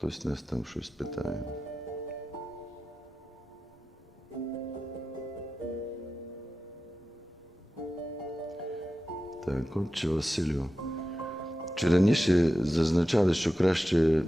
Хтось нас там щось питає. Так, отче Василю. Чи раніше зазначали, що краще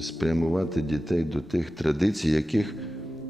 спрямувати дітей до тих традицій, яких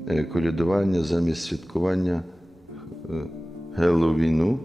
е, колядування замість святкування е, Геловіну?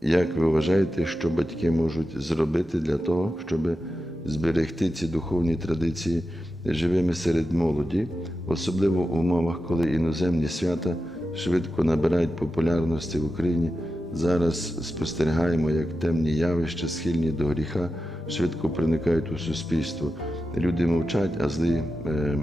Як ви вважаєте, що батьки можуть зробити для того, щоб зберегти ці духовні традиції живими серед молоді, особливо в умовах, коли іноземні свята швидко набирають популярності в Україні? Зараз спостерігаємо, як темні явища, схильні до гріха, швидко проникають у суспільство. Люди мовчать, а злі е,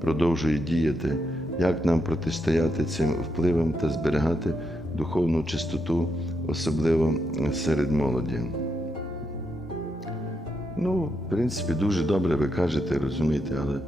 продовжують діяти. Як нам протистояти цим впливам та зберігати духовну чистоту, особливо серед молоді? Ну, в принципі, дуже добре ви кажете, розумієте, але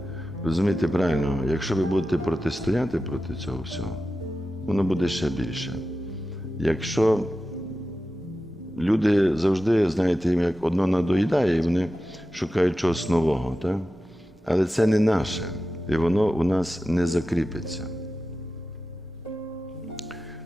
розумієте правильно, якщо ви будете протистояти проти цього всього, воно буде ще більше. Якщо люди завжди, знаєте, їм як одно надоїдає, і вони шукають чогось нового, так? але це не наше, і воно у нас не закріпиться.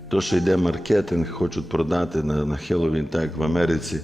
То, що йде маркетинг, хочуть продати на, на Хеллоуін, так в Америці,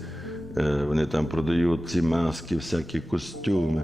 вони там продають ці маски, всякі костюми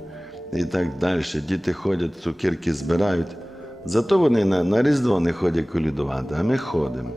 і так далі. Діти ходять, цукерки збирають. Зато вони на, на Різдво не ходять колядувати, а ми ходимо.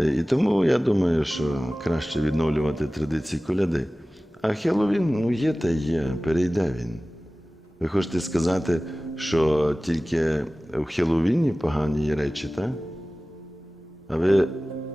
Е, І тому я думаю, що краще відновлювати традиції коляди. А Хеллоуін, ну є та є, перейде він. Ви хочете сказати, що тільки в Хеллоуіні погані речі, так? А ви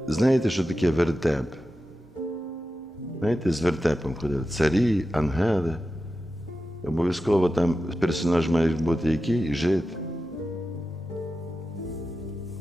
знаєте, що таке вертеп? Знаєте, з вертепом ходили царі, ангели. Обов'язково там персонаж має бути який? Жид.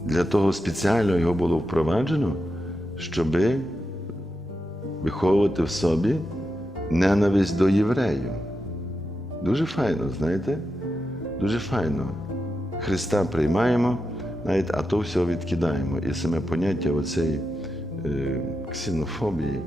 Для того спеціально його було впроваджено, щоби виховувати в собі ненависть до євреїв. Дуже файно, знаєте? Дуже файно. Христа приймаємо, навіть, а то все відкидаємо. І саме поняття оцеї е, ксенофобії,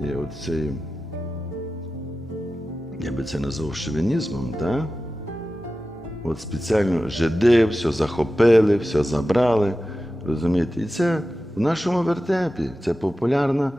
і оцеї, я би це назвав шовінізмом, так? От спеціально жиди, все захопили, все забрали. Розумієте? І це в нашому вертепі. Це популярна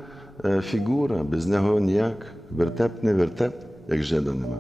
е, фігура, без нього ніяк. Вертеп не вертеп, як жида нема.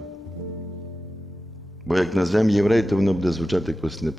Бо як назвемо єврей, то воно буде звучати якось не,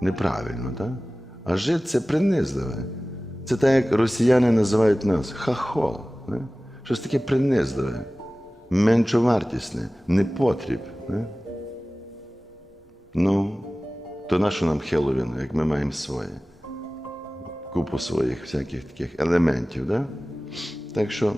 неправильно, так? А жид це принизливе. Це так, як росіяни називають нас хахол. Не? Щось таке принизливе, меншовартісне, непотріб. Не? Ну, то на що нам Хеллоуін, як ми маємо своє? Купу своїх всяких таких елементів, да? Так що,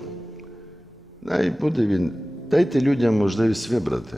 дай буде він. Дайте людям можливість вибрати.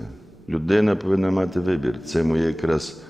Людина повинна мати вибір. Це моє якраз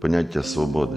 поняття свободи.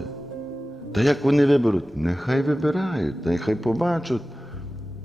Та як вони виберуть? Нехай вибирають, нехай побачать.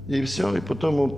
І все. І потім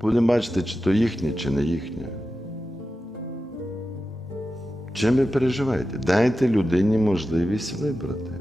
будемо бачити, чи то їхнє, чи не їхнє. Чим ви переживаєте? Дайте людині можливість вибрати.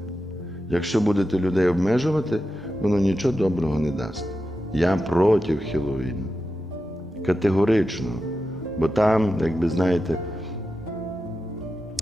Якщо будете людей обмежувати, воно нічого доброго не дасть. Я проти Хеллоуіну. Категорично. Бо там, як ви знаєте,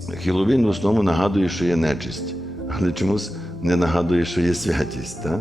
Хеллоуін в основному нагадує, що є нечисть, але чомусь не нагадує, що є святість. Так?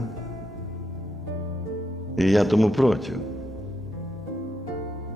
І я тому проти.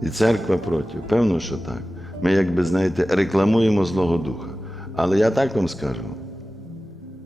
І церква проти. Певно, що так. Ми, якби знаєте, рекламуємо Злого Духа. Але я так вам скажу: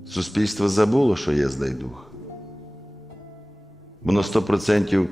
суспільство забуло, що є злий дух. Воно 100%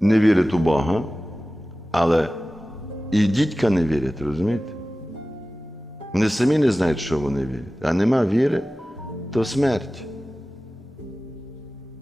не вірить у Бога, але і дітька не вірять, розумієте? Вони самі не знають, що вони вірять. А нема віри, то смерть.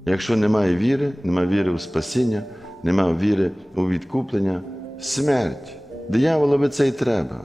Якщо немає віри, немає віри у спасіння, немає віри у відкуплення, смерть. Дияволові це й треба,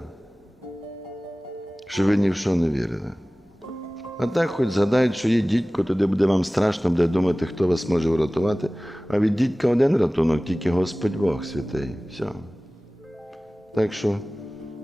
що ви ні в що не вірили. А так хоч згадайте, що є дідько, туди буде вам страшно, буде думати, хто вас може врятувати. А від дідька один ратунок, тільки Господь Бог святий. Все. Так що,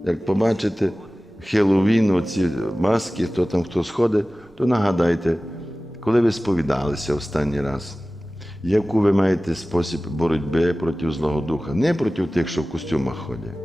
як побачите Хеллоуін, оці маски, хто там хто сходить, то нагадайте, коли ви сповідалися останній раз, яку ви маєте спосіб боротьби проти Злого Духа, не проти тих, що в костюмах ходять,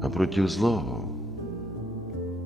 а проти злого.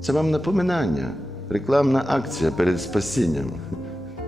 Це вам напоминання, рекламна акція перед спасінням.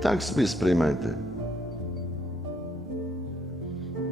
Так собі сприймайте.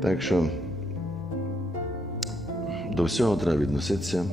Так що до всього треба відноситися,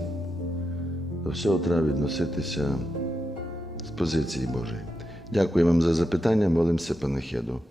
до всього треба відноситися позиції Божої. Дякую вам за запитання, молимося панахиду.